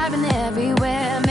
driving everywhere.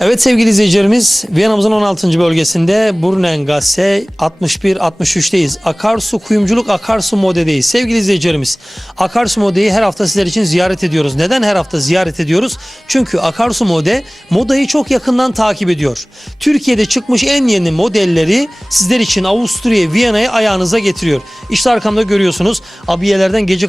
Evet sevgili izleyicilerimiz Viyana'mızın 16. bölgesinde Burnengasse 61-63'teyiz. Akarsu kuyumculuk akarsu modedeyiz. Sevgili izleyicilerimiz akarsu modeyi her hafta sizler için ziyaret ediyoruz. Neden her hafta ziyaret ediyoruz? Çünkü akarsu mode modayı çok yakından takip ediyor. Türkiye'de çıkmış en yeni modelleri sizler için Avusturya Viyana'ya ayağınıza getiriyor. İşte arkamda görüyorsunuz abiyelerden gece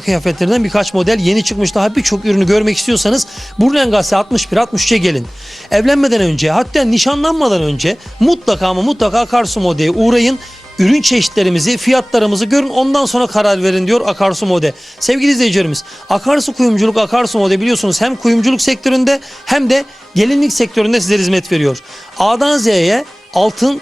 kıyafetlerinden birkaç model yeni çıkmış. Daha birçok ürünü görmek istiyorsanız Burnengasse 61-63'e gelin. Evlenmeden önce hatta nişanlanmadan önce mutlaka ama mutlaka Akarsu Mode'ye uğrayın. Ürün çeşitlerimizi, fiyatlarımızı görün ondan sonra karar verin diyor Akarsu Mode. Sevgili izleyicilerimiz Akarsu Kuyumculuk Akarsu Mode biliyorsunuz hem kuyumculuk sektöründe hem de gelinlik sektöründe sizlere hizmet veriyor. A'dan Z'ye altın,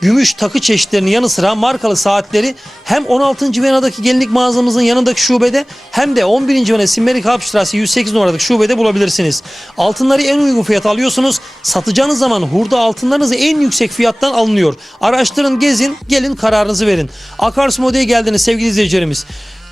gümüş takı çeşitlerinin yanı sıra markalı saatleri hem 16. Viyana'daki gelinlik mağazamızın yanındaki şubede hem de 11. Viyana Simmerik Hauptstrasse 108 numaradaki şubede bulabilirsiniz. Altınları en uygun fiyata alıyorsunuz. Satacağınız zaman hurda altınlarınızı en yüksek fiyattan alınıyor. Araştırın, gezin, gelin kararınızı verin. Akarsu Mode'ye geldiniz sevgili izleyicilerimiz.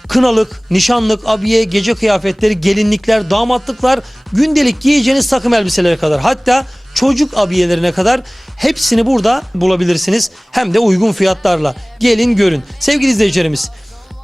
Kınalık, nişanlık, abiye, gece kıyafetleri, gelinlikler, damatlıklar, gündelik giyeceğiniz takım elbiselere kadar hatta çocuk abiyelerine kadar hepsini burada bulabilirsiniz. Hem de uygun fiyatlarla. Gelin görün. Sevgili izleyicilerimiz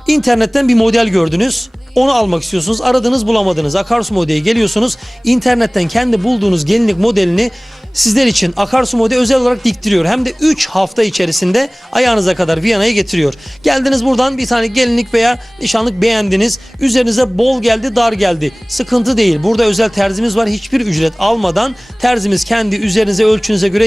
internetten bir model gördünüz. Onu almak istiyorsunuz. Aradınız bulamadınız. Akarsu Mode'ye geliyorsunuz. İnternetten kendi bulduğunuz gelinlik modelini sizler için Akarsu Mode özel olarak diktiriyor. Hem de 3 hafta içerisinde ayağınıza kadar Viyana'ya getiriyor. Geldiniz buradan bir tane gelinlik veya nişanlık beğendiniz. Üzerinize bol geldi dar geldi. Sıkıntı değil. Burada özel terzimiz var. Hiçbir ücret almadan terzimiz kendi üzerinize ölçünüze göre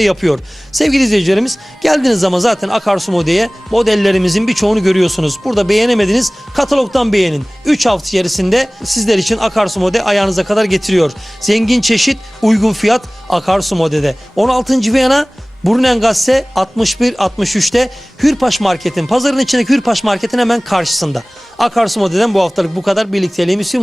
yapıyor. Sevgili izleyicilerimiz geldiğiniz zaman zaten Akarsu Mode'ye modellerimizin birçoğunu görüyorsunuz. Burada beğenemediniz katalogdan beğenin. 3 hafta içerisinde sizler için Akarsu Mode ayağınıza kadar getiriyor. Zengin çeşit, uygun fiyat Akarsu Mode'de. 16. Viyana Burnengasse 61-63'te Hürpaş Market'in pazarın içindeki Hürpaş Market'in hemen karşısında. Akarsu Mode'den bu haftalık bu kadar birlikteliğimiz tüm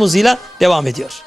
hızıyla devam ediyor.